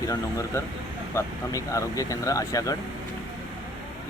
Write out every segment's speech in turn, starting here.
किरण डोंगरकर प्राथमिक आरोग्य केंद्र आशागड.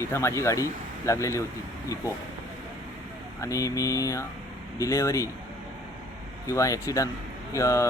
इथं माझी गाडी लागलेली होती इको. आणि मी डिलेवरी किंवा ॲक्सिडंट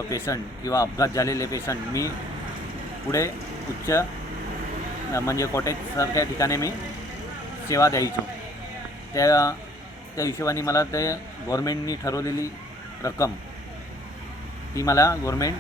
पेशंट किंवा अपघात झालेले पेशंट मी पुढे उच्च म्हणजे कॉटेजसारख्या ठिकाणी मी सेवा द्यायचो. त्या त्या हिशोबाने मला ते गव्हर्मेंटनी ठरवलेली रक्कम ती मला गव्हर्मेंट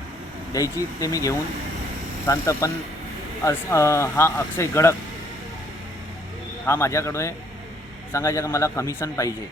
द्यायची ते मी घेऊन शांत पण अस हा अक्षय गडक हा माझ्याकडे सांगायचं का मला कमिशन पाहिजे.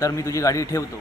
तर मी तुझी गाडी ठेवतो.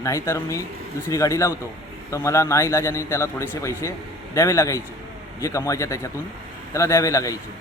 नाहीतर मी दुसरी गाडी लावतो. तर मला ना इलाजाने त्याला थोडेसे पैसे द्यावे लागायचे. जे कमवायचे त्याच्यातून त्याला द्यावे लागायचे.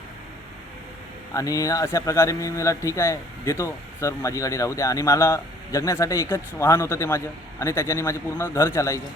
आणि अशा प्रकारे मी मला ठीक आहे देतो. सर माझी गाडी राहू द्या. आणि मला जगण्यासाठी एकच वाहन होतं ते माझं. आणि त्याच्याने माझे पूर्ण घर चालायचं.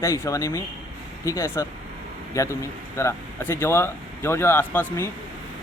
त्या हिशोबाने मी ठीक आहे सर. घ्या तुम्ही करा. असे जेव्हा जेव्हा जेव्हा आसपास मी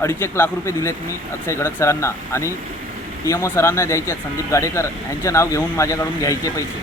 अडीच एक लाख रुपये दिलेत मी अक्षय गडक सरांना आणि टी एम ओ सरांना द्यायचे आहेत संदीप गाडेकर यांचे नाव घेऊन माझ्याकडून घ्यायचे पैसे.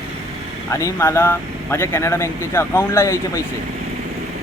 आणि मला माझ्या कॅनडा बँकेच्या अकाउंटला यायचे पैसे.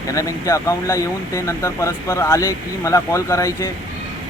कॅनडा बँकच्या अकाउंटला येऊन ते नंतर परस्पर आले की मला कॉल करायचे.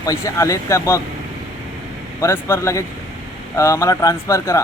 पैसे आलेत का बघ. परस्पर लगेच मला ट्रान्सफर करा.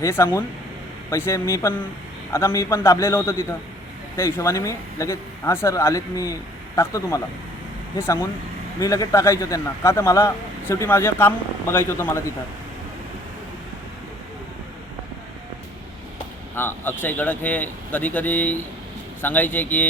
हे सांगून पैसे मी पण आता मी पण दाबलेलो होतो तिथं. त्या हिशोबाने मी लगेच हां सर आलेत मी टाकतो तुम्हाला. हे सांगून मी लगेच टाकायचो त्यांना. का तर मला शेवटी माझं काम बघायचं होतं मला तिथं. हां अक्षय गडक हे कधीकधी सांगायचे की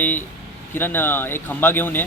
किरण एक खंबा घेऊन ये.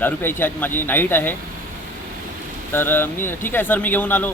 दारू प्यायची आज माझी नाईट आहे. तर मी ठीक आहे सर मी घेऊन आलो.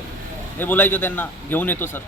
हे बोलायचो त्यांना घेऊन येतो सर.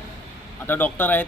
आता डॉक्टर आहेत.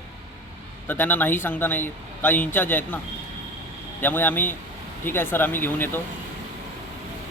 तर त्यांना नाही सांगता नाही काही इन्चार्ज आहेत ना. त्यामुळे आम्ही ठीक आहे सर आम्ही घेऊन येतो.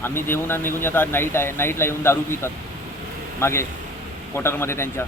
आम्ही देऊन आणि निघून जातो. आज नाईट आहे. नाईटला येऊन दारू पितात. मागे क्वार्टरमध्ये त्यांच्या.